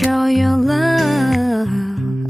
show your love.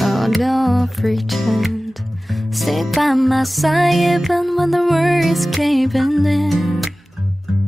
Oh, don't pretend. Stick by my side even when the world is caving in.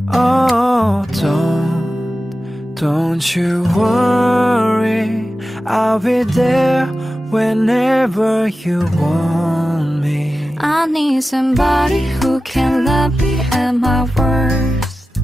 Oh, don't, don't you worry. I'll be there whenever you want me. I need somebody who can love me at my worst.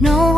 No,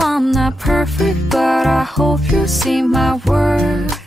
perfect, but I hope you see my worth.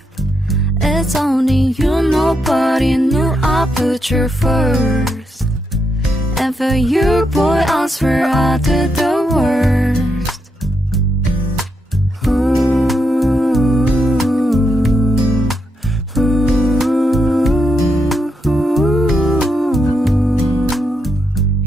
It's only you, nobody knew I put you first. And for you, boy, I swear I did the worst.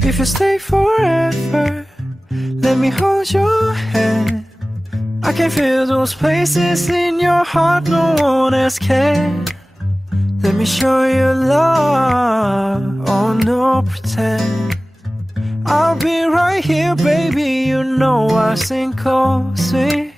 If you stay forever, let me hold your can feel those places in your heart no one else can. Let me show you love, oh no pretend. I'll be right here, baby. You know I sing closely.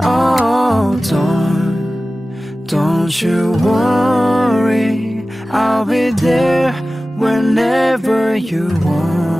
Oh, don't, don't you worry. I'll be there whenever you want.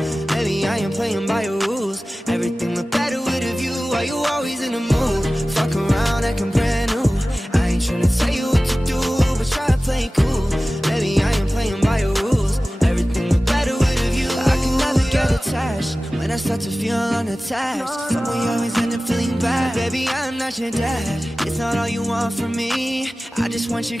I am playing by your rules. Everything look better with a view. Why you always in the mood? Fuck around, acting brand new. I ain't tryna tell you what to do, but try to play cool. Baby, I am playing by your rules. Everything look better with a view. I can never get attached when I start to feel unattached. Someone you always end up feeling bad. Baby, I'm not your dad. It's not all you want from me. I just want your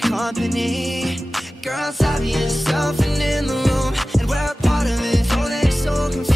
company. Girl, being yourself and in the room. And we're a part of it. So they're so confused.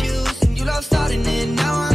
Starting it. Now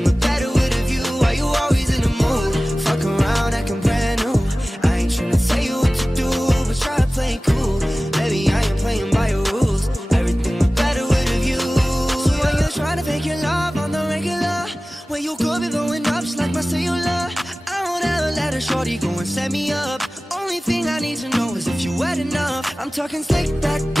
I'm talking slick back,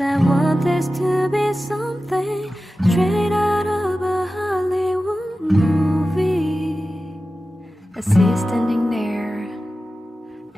cause I want this to be something straight out of a Hollywood movie. I see you standing there,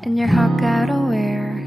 and your got aware,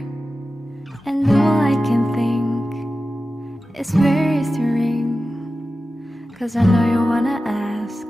and all I can think is very stirring. Cause I know you wanna ask,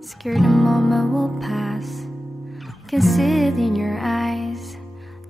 scared the moment will pass. Can see it in your eyes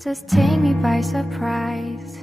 just take me by surprise.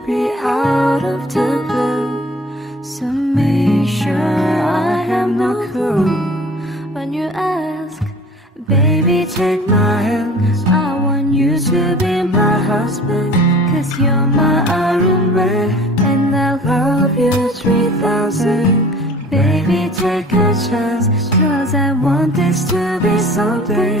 Take a chance Cause I want this to be something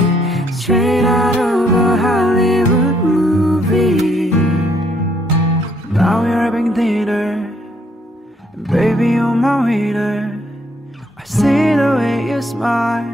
Straight out of a Hollywood movie. Now we're having dinner baby you're my waiter. I see the way you smile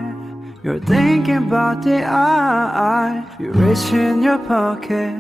You're thinking about the eye You reach in your pocket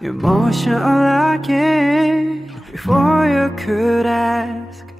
Emotion unlocking Before you could ask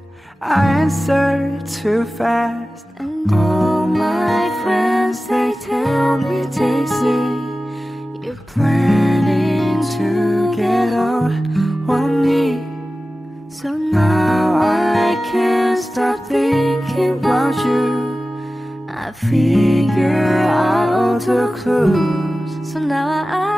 I answered too fast. And all my friends they tell me Daisy You're planning to get on one So now I can't stop thinking about you. I figure out all the clues. So now I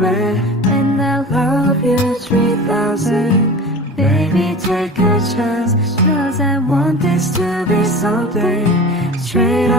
Man. And I love you 3000. Baby, take a chance. Cause I want this to be something straight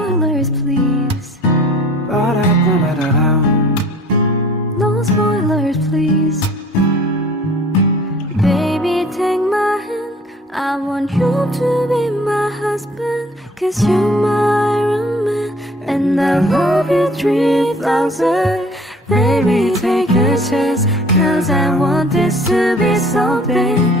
You're my Iron And I love you 3000. Baby, take a chance. Cause I want this to be something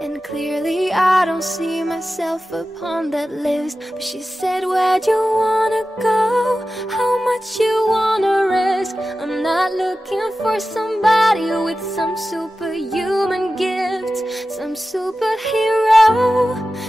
And clearly I don't see myself upon that list But she said, where'd you wanna go? How much you wanna risk? I'm not looking for somebody with some superhuman gift Some superhero,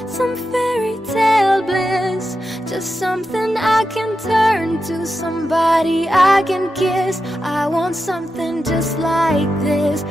some fairy tale bliss Just something I can turn to, somebody I can kiss I want something just like this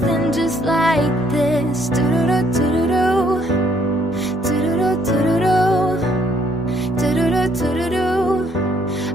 something just like this.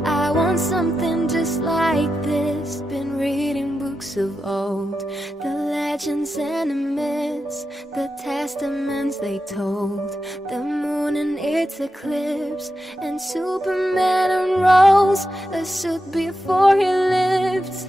I want something just like this. Been reading books of old, the legends and the myths, the testaments they told, the moon and its eclipse, and Superman unrolls a suit before he lifts.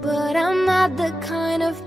But I'm not the kind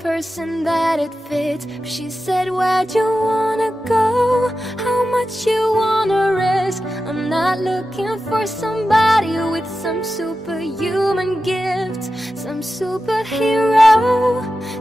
person that it fits. She said, Where'd you wanna go? How much you wanna risk? I'm not looking for somebody with some superhuman gift, some superhero,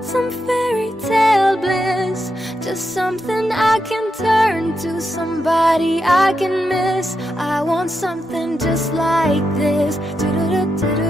some fairy tale bliss. Just something I can turn to somebody I can miss. I want something just like this. Do-do-do, do-do-do.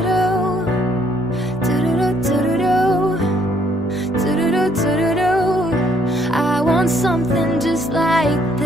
Do-do-do, do-do-do. I want something just like